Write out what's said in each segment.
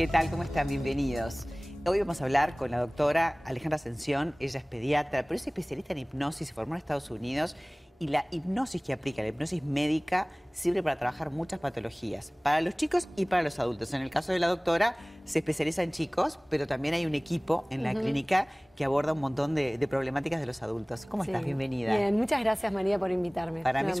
¿Qué tal? ¿Cómo están? Bienvenidos. Hoy vamos a hablar con la doctora Alejandra Ascensión. Ella es pediatra, pero es especialista en hipnosis, se formó en Estados Unidos y la hipnosis que aplica, la hipnosis médica, sirve para trabajar muchas patologías, para los chicos y para los adultos. En el caso de la doctora, se especializa en chicos, pero también hay un equipo en la clínica que aborda un montón de, problemáticas de los adultos. ¿Cómo estás? Bienvenida. Bien, muchas gracias María por invitarme. Para mí es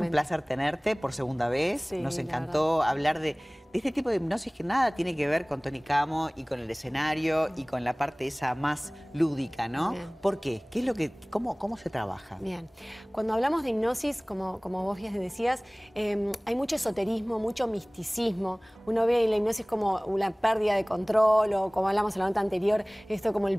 un placer tenerte por segunda vez. Nos encantó hablar de de este tipo de hipnosis que nada tiene que ver con Tony Camo y con el escenario y con la parte esa más lúdica, ¿no? ¿Por qué? ¿Qué es lo que, cómo, cómo se trabaja? Bien. Cuando hablamos de hipnosis, como, como vos ya decías, em, hay mucho esoterismo, mucho misticismo. Uno ve la hipnosis como una pérdida de control o como hablamos en la nota anterior, esto como el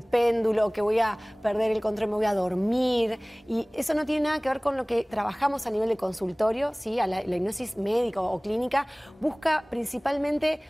péndulo, que voy a perder el control, me voy a dormir. Y eso no tiene nada que ver con lo que trabajamos a nivel de consultorio, ¿sí? la, hipnosis médica o clínica busca principalmente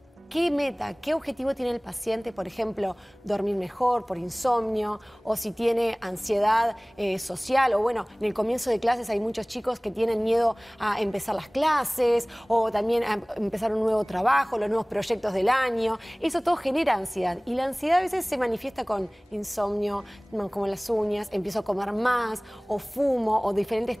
qué meta, qué objetivo tiene el paciente, por ejemplo, dormir mejor por insomnio o si tiene ansiedad eh, social o bueno, en el comienzo de clases hay muchos chicos que tienen miedo a empezar las clases o también a empezar un nuevo trabajo, los nuevos proyectos del año. Eso todo genera ansiedad y la ansiedad a veces se manifiesta con insomnio, como las uñas, empiezo a comer más o fumo o diferentes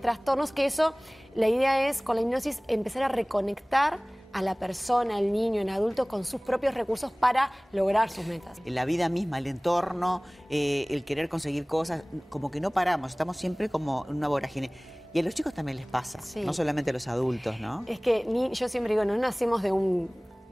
trastornos que eso, la idea es con la hipnosis empezar a reconectar a la persona, al niño, el adulto, con sus propios recursos para lograr sus metas. La vida misma, el entorno, eh, el querer conseguir cosas, como que no paramos, estamos siempre como en una vorágine. Y a los chicos también les pasa, no solamente a los adultos, ¿no? Es que yo siempre digo, no nacemos de un,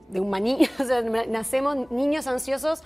de un maní, o sea, nacemos niños ansiosos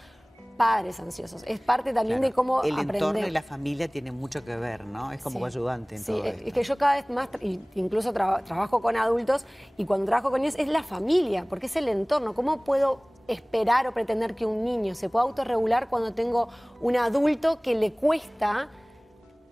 padres ansiosos. Es parte también de cómo El entorno y la familia tiene mucho que ver, ¿no? Es como ayudante en sí, es que yo cada vez más, incluso trabajo con adultos, y cuando trabajo con ellos es la familia, porque es el entorno. ¿Cómo puedo esperar o pretender que un niño se pueda autorregular cuando tengo un adulto que le cuesta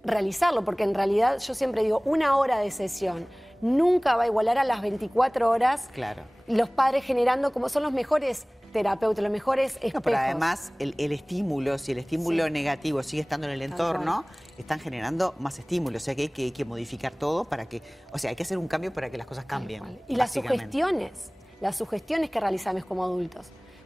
realizarlo? Porque en realidad yo siempre digo, una hora de sesión nunca va a igualar a las 24 horas. Claro. Los padres generando como son los mejores terapeuta, lo mejor es espejos. pero además el, estímulo, si el estímulo negativo sigue estando en el entorno, están generando más estímulos. O sea que hay, que modificar todo para que, o sea, hay que hacer un cambio para que las cosas cambien. Y las sugestiones, las sugestiones que realizamos como adultos.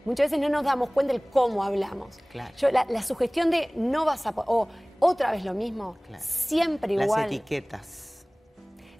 Muchas veces no nos damos cuenta del cómo hablamos. Claro. la, sugestión de no vas a... o otra vez lo mismo, siempre igual. Las etiquetas.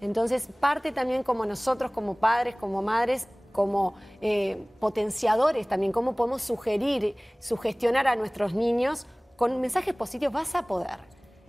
Entonces, parte también como nosotros, como padres, como madres, como eh, potenciadores también, cómo podemos sugerir, sugestionar a nuestros niños con mensajes positivos, vas a poder.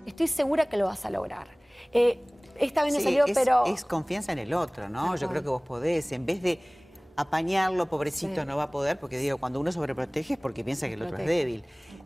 Estoy segura que lo vas a lograr. Eh, esta vez no salió, pero... Es confianza en el otro, ¿no? Yo creo que vos podés, en vez de apañarlo, pobrecito, no va a poder, porque digo, cuando uno sobreprotege es porque piensa que el otro es débil.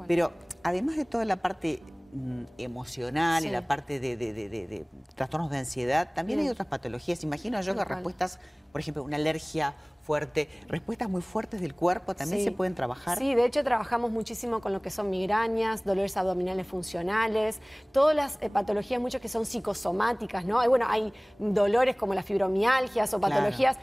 Pero además de toda la parte mm, emocional y la parte de, trastornos de ansiedad, también hay otras patologías. Imagino yo que respuestas, por ejemplo, una alergia fuerte, respuestas muy fuertes del cuerpo también se pueden trabajar. Sí, de hecho trabajamos muchísimo con lo que son migrañas, dolores abdominales funcionales, todas las eh, patologías muchas que son psicosomáticas, ¿no? bueno, hay dolores como las fibromialgias o patologías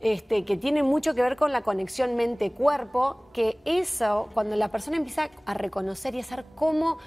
este, que tienen mucho que ver con la conexión mente-cuerpo, que eso, cuando la persona empieza a reconocer y a saber cómo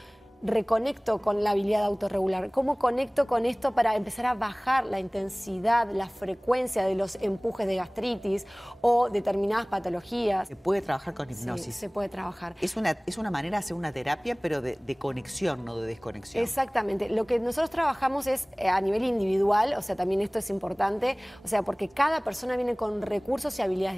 reconecto con la habilidad autorregular? ¿Cómo conecto con esto para empezar a bajar la intensidad, la frecuencia de los empujes de gastritis o determinadas patologías? Se puede trabajar con hipnosis. Sí, se puede trabajar. Es una, es una manera de hacer una terapia, pero de, conexión, no de desconexión. Exactamente. Lo que nosotros trabajamos es eh, a nivel individual, o sea, también esto es importante, o sea, porque cada persona viene con recursos y habilidades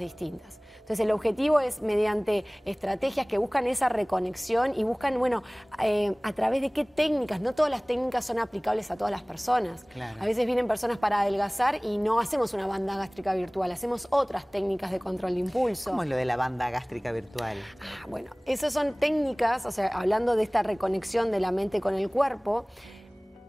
distintas. Entonces, el objetivo es mediante estrategias que buscan esa reconexión y buscan, bueno, eh, a través de qué técnicas, no todas las técnicas son aplicables a todas las personas. A veces vienen personas para adelgazar y no hacemos una banda gástrica virtual, hacemos otras técnicas de control de impulso. ¿Cómo es lo de la banda gástrica virtual? Ah, bueno, esas son técnicas, o sea, hablando de esta reconexión de la mente con el cuerpo,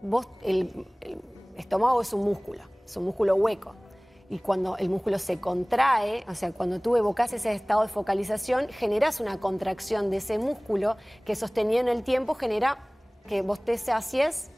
vos, el estómago es un músculo, es un músculo hueco y cuando el músculo se contrae, o sea, cuando tú evocas ese estado de focalización, generas una contracción de ese músculo que sostenido en el tiempo genera que vos te sacies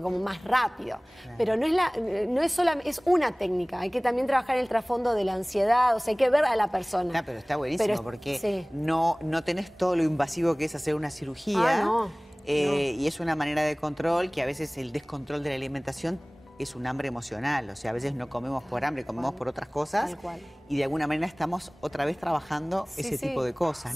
como más rápido. Pero no es, la, no es solamente, es una técnica, hay que también trabajar el trasfondo de la ansiedad, o sea, hay que ver a la persona. pero está buenísimo porque no, no tenés todo lo invasivo que es hacer una cirugía. Ah, eh, y es una manera de control que a veces el descontrol de la alimentación es un hambre emocional. O sea, a veces no comemos por hambre, comemos por otras cosas. Tal cual. Y de alguna manera estamos otra vez trabajando Sí, ese sí. tipo de cosas,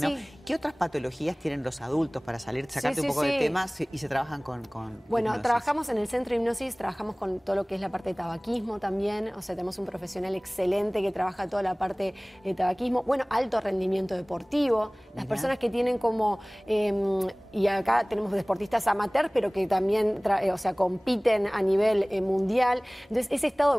¿no? Sí. ¿Qué otras patologías tienen los adultos para salir, sacarte un poco del tema y se trabajan con, con Bueno, hipnosis? trabajamos en el centro de hipnosis, trabajamos con todo lo que es la parte de tabaquismo también, o sea, tenemos un profesional excelente que trabaja toda la parte de tabaquismo, bueno, alto rendimiento deportivo, las Mirá. personas que tienen como, eh, y acá tenemos deportistas amateurs, pero que también, eh, o sea, compiten a nivel eh, mundial, entonces ese estado,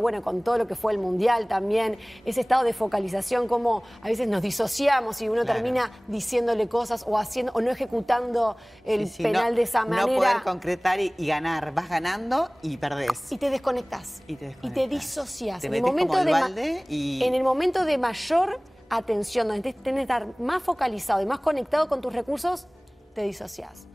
bueno, con todo lo que fue el mundial también, ese estado de focalización, como a veces nos disociamos y uno Claro. termina diciéndole cosas o haciendo, o no ejecutando el Sí, sí, penal no- de esa manera. No poder concretar y, y ganar. Vas ganando y perdés. Y te desconectás. Y te Y. Te en, el momento el de y- en el momento de mayor atención, donde tenés que estar más focalizado y más conectado con tus recursos, te disociás.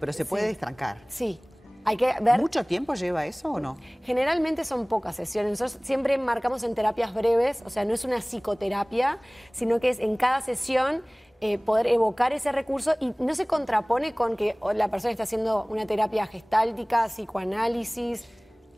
Pero se puede Sí. destrancar. Sí. Hay que ver. ¿Mucho tiempo lleva eso o no? Generalmente son pocas sesiones. Nosotros siempre marcamos en terapias breves, o sea, no es una psicoterapia, sino que es en cada sesión eh, poder evocar ese recurso y no se contrapone con que la persona está haciendo una terapia gestáltica, psicoanálisis.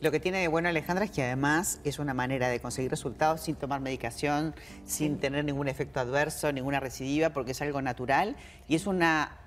Lo que tiene de bueno Alejandra es que además es una manera de conseguir resultados sin tomar medicación, sin tener ningún efecto adverso, ninguna recidiva, porque es algo natural y es una,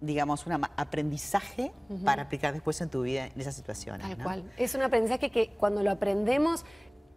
digamos, un aprendizaje para aplicar después en tu vida en esas situaciones. Tal ¿no? cual. Es un aprendizaje que cuando lo aprendemos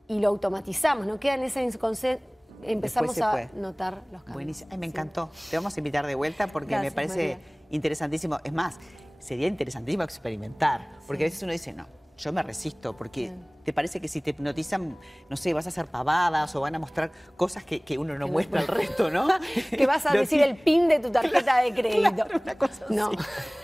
y lo automatizamos, no queda en ese inconsciente, empezamos a notar los cambios. Buenísimo. Ay, me Sí. encantó. Te vamos a invitar de vuelta porque me parece María. interesantísimo. Es más, sería interesantísimo experimentar, porque a veces uno dice, no, yo me resisto, porque Sí. te parece que si te hipnotizan, no sé, vas a hacer pavadas o van a mostrar cosas que, que uno no Que muestra al resto, ¿no? Que vas a decir el pin de tu tarjeta de crédito. Claro, una cosa No. así.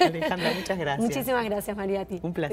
Alejandra, muchas gracias. Muchísimas gracias, María, a ti. Un placer.